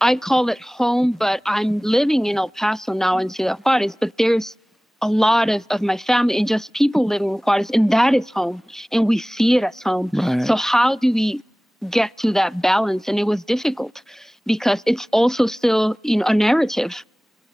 I call it home, but I'm living in El Paso now in Ciudad Juarez, but there's a lot of, of my family and just people living in Juarez, and that is home, and we see it as home. Right. So, how do we get to that balance? And it was difficult because it's also still you know, a narrative,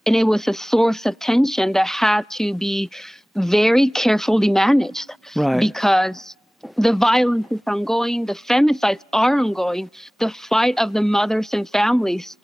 and it was a source of tension that had to be very carefully managed Right. because the violence is ongoing, the femicides are ongoing, the fight of the mothers and families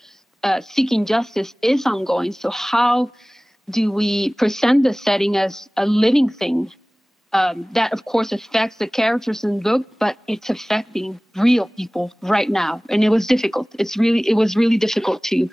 uh, seeking justice is ongoing. So, how do we present the setting as a living thing? Um, that, of course, affects the characters in the book, but it's affecting real people right now, and it was difficult. It's really, it was really difficult to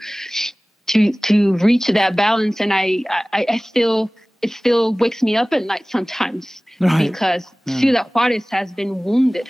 to to reach that balance, and I I, I still it still wakes me up at night sometimes Right. because Ciudad Juarez has been wounded.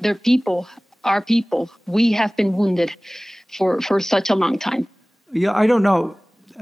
Their people, our people, we have been wounded for for such a long time. Yeah, I don't know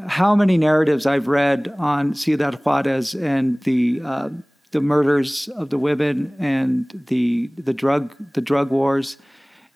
how many narratives I've read on Ciudad Juarez and the uh, the murders of the women and the the drug the drug wars.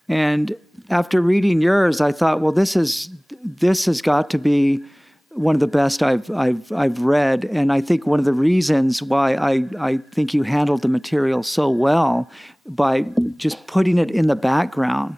And after reading yours, I thought, well, this is this has got to be one of the best I've I've I've read, and I think one of the reasons why I I think you handled the material so well by just putting it in the background.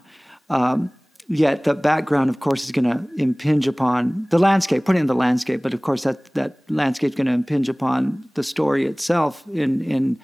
Um, yet the background, of course, is going to impinge upon the landscape. Put it in the landscape, but of course that that landscape is going to impinge upon the story itself in in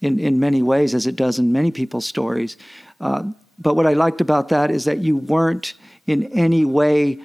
in in many ways, as it does in many people's stories. Uh, but what I liked about that is that you weren't in any way.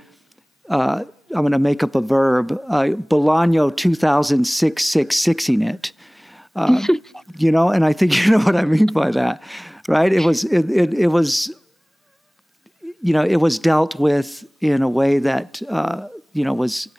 Uh, I'm going to make up a verb. Uh, Bolaño 2006 ing it. Uh, you know, and I think you know what I mean by that, right? It was it, it, it was you know it was dealt with in a way that uh, you know was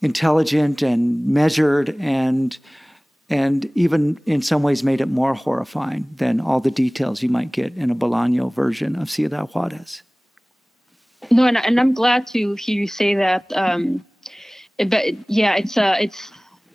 intelligent and measured and and even in some ways made it more horrifying than all the details you might get in a Bolaño version of Ciudad Juarez. No, and, and I'm glad to hear you say that. Um, but yeah, it's uh, it's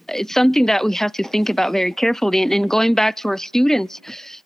it's something that we have to think about very carefully. And, and going back to our students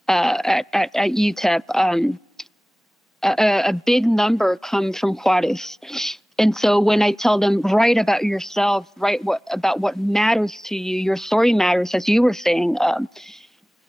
uh, at, at at UTEP, um, a, a big number come from Juarez. And so when I tell them write about yourself, write what about what matters to you, your story matters, as you were saying. Um,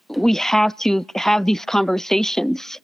we have to have these conversations,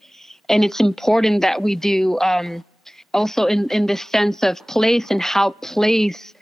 and it's important that we do. Um, also in, in the sense of place and how place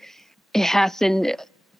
it has an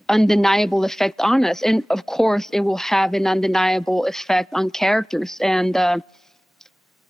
undeniable effect on us and of course it will have an undeniable effect on characters and uh,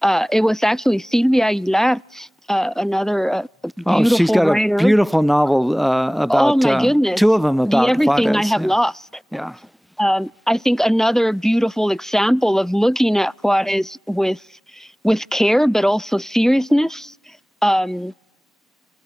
uh, it was actually Silvia Aguilar uh, another uh, Oh, she's got writer. a beautiful novel uh, about oh my uh, goodness two of them about the everything Juarez. I have yeah. lost Yeah, um, I think another beautiful example of looking at Juarez with with care, but also seriousness. Um,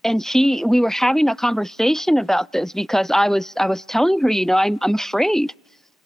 and she, we were having a conversation about this because I was, I was telling her, you know, I'm, I'm afraid.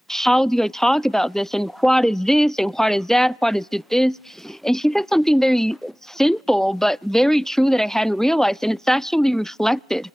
How do I talk about this? And what is this? And what is that? What is this? And she said something very simple, but very true that I hadn't realized. And it's actually reflected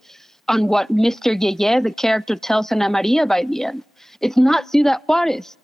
on what Mr. Yeye, the character, tells Ana Maria by the end. It's not Ciudad Juarez.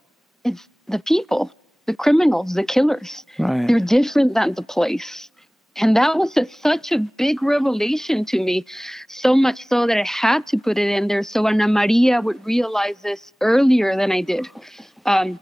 It's the people, the criminals, the killers. right. They're different than the place. And that was a, such a big revelation to me so much so that i had to put it in there so ana maria would realize this earlier than i did um,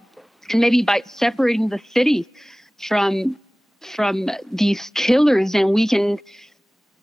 and maybe by separating the city from from these killers and we can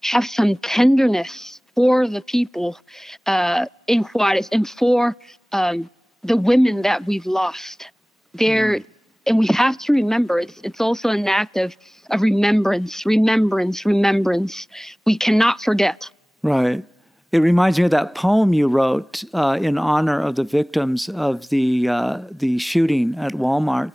have some tenderness for the people uh, in Juarez and for um, the women that we've lost. There, mm. And we have to remember it's it's also an act of of remembrance, remembrance, remembrance. We cannot forget. Right. It reminds me of that poem you wrote uh, in honor of the victims of the uh, the shooting at Walmart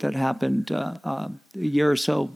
that happened uh, uh a year or so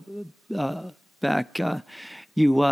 uh, back. Uh, you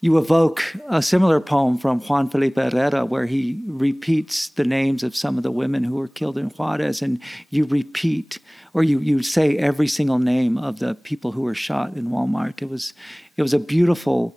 you evoke a similar poem from Juan Felipe Herrera, where he repeats the names of some of the women who were killed in Juarez, and you repeat or you you say every single name of the people who were shot in Walmart. It was it was a beautiful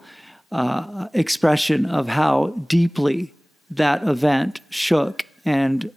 uh, expression of how deeply that event shook and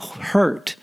hurt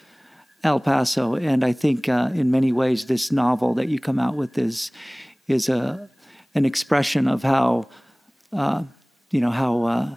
El Paso. And I think uh, in many ways, this novel that you come out with is is a an expression of how uh, you know how uh,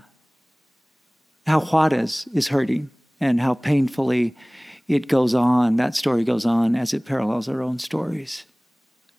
how Juarez is hurting and how painfully it goes on. That story goes on as it parallels our own stories.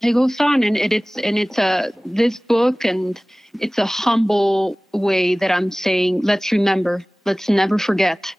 It goes on, and it, it's and it's a this book, and it's a humble way that I'm saying, let's remember, let's never forget.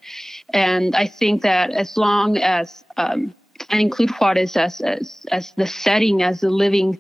And I think that as long as um, I include Juarez as, as as the setting, as the living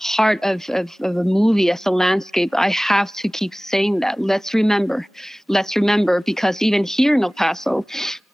heart of, of, of, a movie as a landscape, I have to keep saying that. Let's remember. Let's remember because even here in El Paso,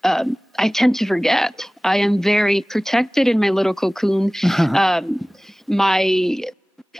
um, I tend to forget. I am very protected in my little cocoon. um, my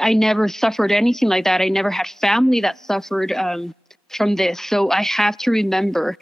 I never suffered anything like that. I never had family that suffered um, from this. So I have to remember.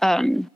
Um,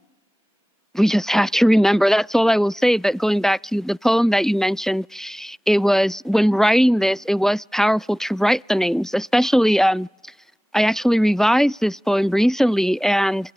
we just have to remember. That's all I will say. But going back to the poem that you mentioned, it was when writing this, it was powerful to write the names, especially. Um, I actually revised this poem recently, and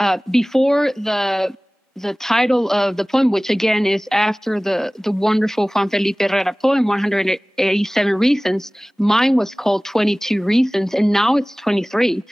uh, before the the title of the poem, which again is after the the wonderful Juan Felipe Herrera poem, 187 Reasons, mine was called 22 Reasons, and now it's 23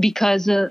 because uh,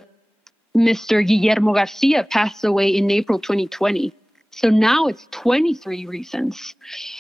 Mr. Guillermo Garcia passed away in April 2020. So now it's 23 reasons.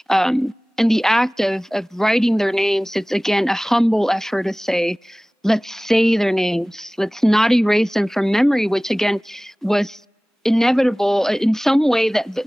Um, and the act of, of writing their names, it's again a humble effort to say, let's say their names. Let's not erase them from memory, which again was inevitable in some way that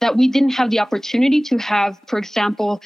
that we didn't have the opportunity to have, for example,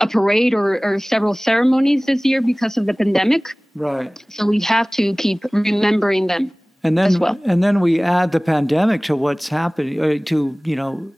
a parade or, or several ceremonies this year because of the pandemic. Right. So we have to keep remembering them. And then, well. and then we add the pandemic to what's happening, uh, to you know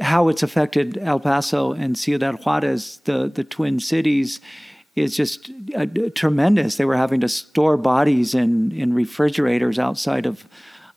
how it's affected El Paso and Ciudad Juarez, the, the twin cities, is just uh, tremendous. They were having to store bodies in, in refrigerators outside of,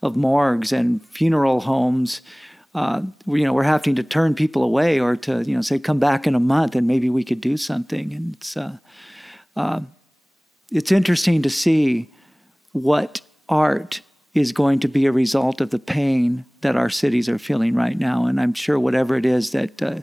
of morgues and funeral homes. Uh, you know, we're having to turn people away or to, you know, say, come back in a month and maybe we could do something. And it's, uh, uh it's interesting to see what art is going to be a result of the pain that our cities are feeling right now. And I'm sure whatever it is that uh,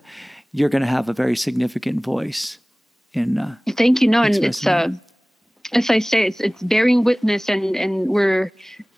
you're going to have a very significant voice in. Uh, Thank you. No, and it's uh, as I say, it's it's bearing witness, and and we're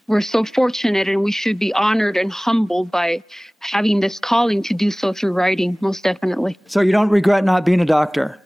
we're so fortunate, and we should be honored and humbled by having this calling to do so through writing. Most definitely. So you don't regret not being a doctor.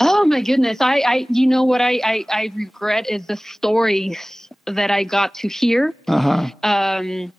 Oh my goodness. I, I you know what I, I, I regret is the stories that I got to hear. Uh-huh. Um,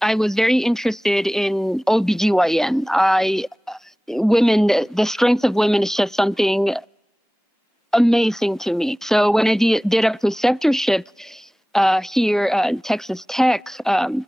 I was very interested in OBGYN. I women the strength of women is just something amazing to me. So when I did, did a preceptorship uh, here at Texas Tech, um,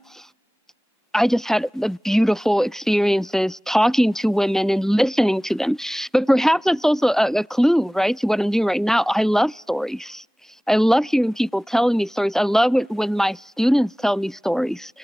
I just had beautiful experiences talking to women and listening to them. But perhaps that's also a, a, clue, right, to what I'm doing right now. I love stories. I love hearing people telling me stories. I love it when my students tell me stories.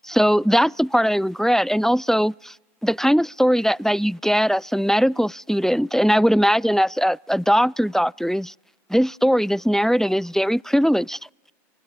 So that's the part I regret. And also the kind of story that, that you get as a medical student, and I would imagine as a, a doctor, doctor, is this story, this narrative is very privileged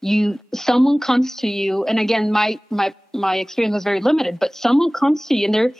you someone comes to you and again my my my experience was very limited but someone comes to you and they're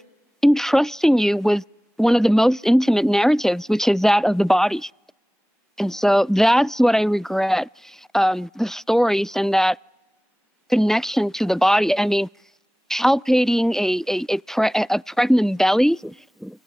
entrusting you with one of the most intimate narratives, which is that of the body. And so that's what I regret um, the stories and that connection to the body. I mean, palpating a, a, a, pre- a pregnant belly.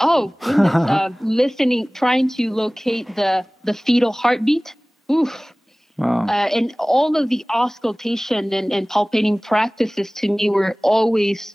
Oh, goodness. uh, listening, trying to locate the, the fetal heartbeat. Oof. Wow. Uh, and all of the auscultation and, and palpating practices to me were always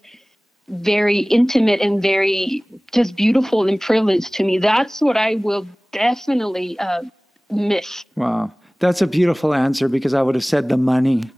very intimate and very just beautiful and privileged to me. That's what I will definitely uh, miss. Wow. That's a beautiful answer because I would have said the money.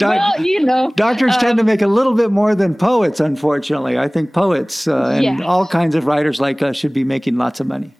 well, you know, doctors um, tend to um, make a little bit more than poets. Unfortunately, I think poets uh, and yeah. all kinds of writers like us should be making lots of money.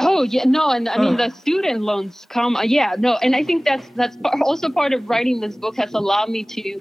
Oh yeah, no, and I mean the student loans come. Uh, yeah, no, and I think that's that's also part of writing this book has allowed me to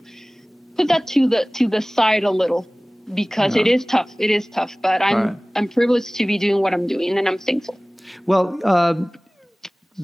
put that to the to the side a little because yeah. it is tough. It is tough, but I'm right. I'm privileged to be doing what I'm doing, and I'm thankful. Well, uh,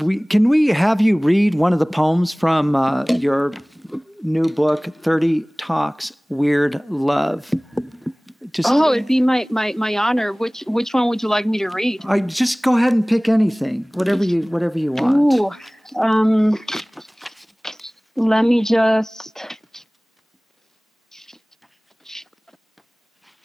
we can we have you read one of the poems from uh, your new book, Thirty Talks Weird Love. Just, oh, it'd be my, my, my honor. Which which one would you like me to read? I just go ahead and pick anything, whatever you whatever you want. Ooh, um, let me just.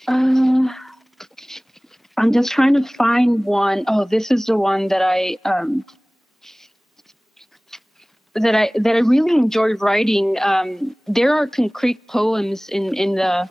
Uh, I'm just trying to find one. Oh, this is the one that I um, that I that I really enjoy writing. Um, there are concrete poems in in the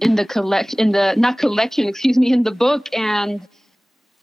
in the collection in the not collection, excuse me, in the book, and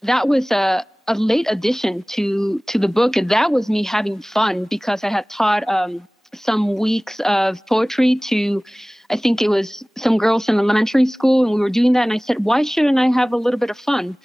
that was a a late addition to to the book, and that was me having fun because I had taught um, some weeks of poetry to. I think it was some girls in elementary school, and we were doing that. And I said, "Why shouldn't I have a little bit of fun?"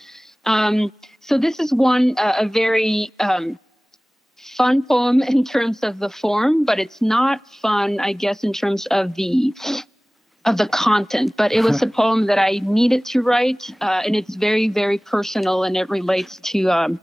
Um, so this is one uh, a very um, fun poem in terms of the form, but it's not fun, I guess, in terms of the of the content. But it was a poem that I needed to write, uh, and it's very, very personal, and it relates to um,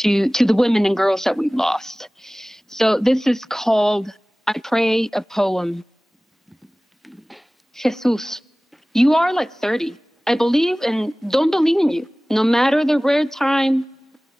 to to the women and girls that we've lost. So this is called "I Pray a Poem." Jesus, you are like 30. I believe and don't believe in you. No matter the rare time,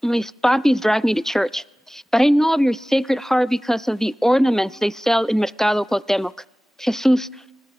my papis drag me to church. But I know of your sacred heart because of the ornaments they sell in Mercado Cuauhtemoc. Jesus,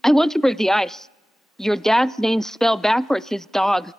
I want to break the ice. Your dad's name spelled backwards is dog.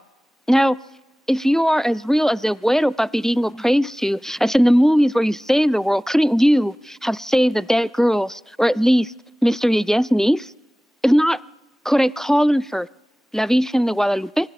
Now, if you are as real as the Güero Papiringo prays to, as in the movies where you save the world, couldn't you have saved the dead girls, or at least Mr. Yeye's niece? If not, could I call on her, La Virgen de Guadalupe?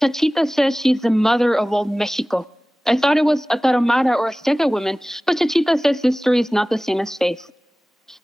Chachita says she's the mother of all Mexico. I thought it was a Tarahumara or a Azteca woman, but Chachita says history is not the same as faith.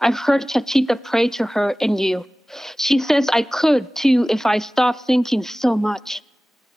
I've heard Chachita pray to her and you. She says I could too if I stopped thinking so much.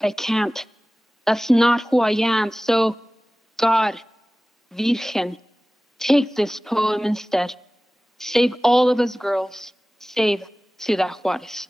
I can't. That's not who I am. So, God, Virgen, take this poem instead. Save all of us girls. Save Ciudad Juarez.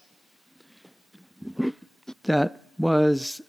That was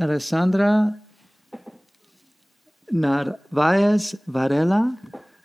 Alessandra Narvaez Varela,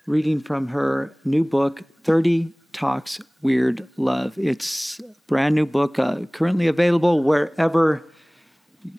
reading from her new book, 30 Talks Weird Love. It's a brand new book, uh, currently available wherever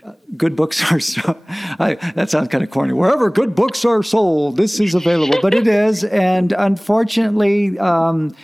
uh, good books are sold. that sounds kind of corny. Wherever good books are sold, this is available, but it is. And unfortunately, um,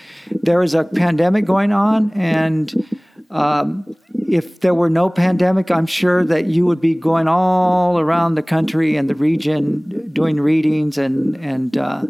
there is a pandemic going on, and um, if there were no pandemic, I'm sure that you would be going all around the country and the region doing readings and and uh,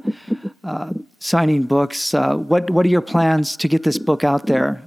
uh, signing books. Uh, what what are your plans to get this book out there?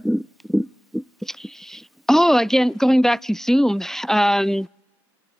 Oh, again, going back to Zoom. Um,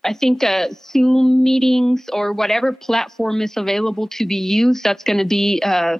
I think uh, Zoom meetings or whatever platform is available to be used, that's going to be uh,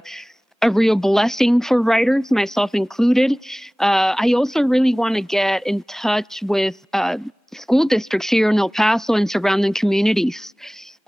a real blessing for writers, myself included. Uh, I also really want to get in touch with uh, school districts here in El Paso and surrounding communities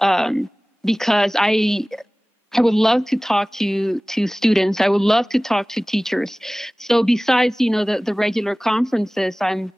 um, because I I would love to talk to to students. I would love to talk to teachers. So besides, you know, the, the regular conferences, I'm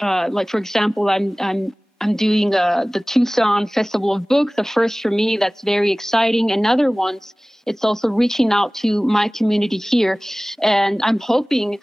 uh, like, for example, I'm I'm I'm doing uh, the Tucson Festival of Books, the first for me. That's very exciting. And other ones, it's also reaching out to my community here. And I'm hoping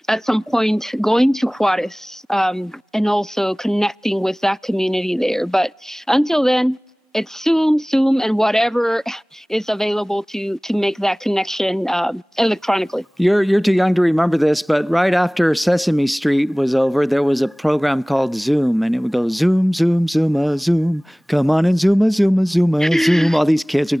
at some point going to Juarez um, and also connecting with that community there. But until then, it's Zoom, Zoom, and whatever is available to to make that connection um, electronically. You're you're too young to remember this, but right after Sesame Street was over, there was a program called Zoom, and it would go Zoom, Zoom, Zooma, Zoom. Come on and Zooma, Zooma, Zooma, Zoom. All these kids would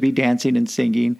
be dancing and singing,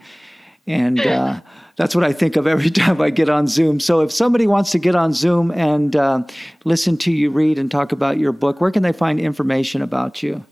and. Uh, that's what I think of every time I get on Zoom. So, if somebody wants to get on Zoom and uh, listen to you read and talk about your book, where can they find information about you?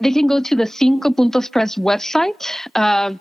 They can go to the Cinco Puntos Press website. Uh,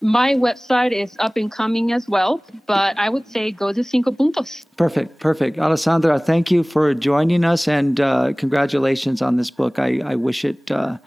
my website is up and coming as well, but I would say go to Cinco Puntos. Perfect, perfect. Alessandra, thank you for joining us and uh, congratulations on this book. I, I wish it, uh,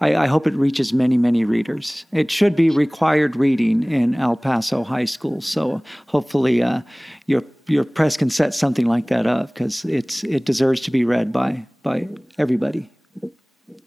I, I, hope it reaches many, many readers. It should be required reading in El Paso high school. So hopefully uh, your, your press can set something like that up because it's, it deserves to be read by, by everybody.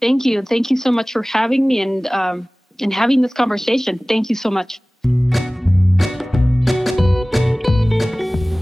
Thank you. Thank you so much for having me and um, and having this conversation. Thank you so much.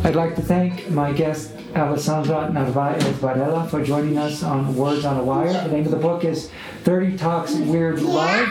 I'd like to thank my guest Alessandra Narvaez Varela for joining us on Words on a Wire. The name of the book is 30 Talks Weird Love.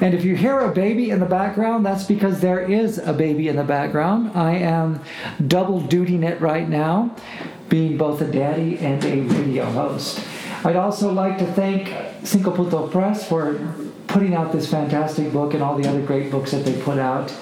And if you hear a baby in the background, that's because there is a baby in the background. I am double dutying it right now, being both a daddy and a video host. I'd also like to thank Cinco Puntos Press for putting out this fantastic book and all the other great books that they put out,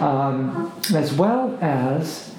um, as well as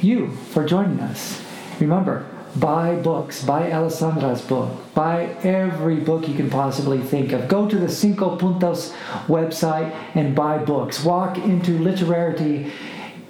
you for joining us. Remember, buy books, buy Alessandra's book, buy every book you can possibly think of. Go to the Cinco Puntos website and buy books. Walk into literarity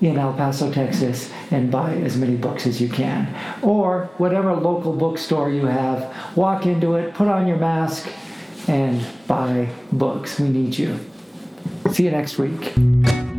in El Paso, Texas, and buy as many books as you can. Or whatever local bookstore you have, walk into it, put on your mask, and buy books. We need you. See you next week.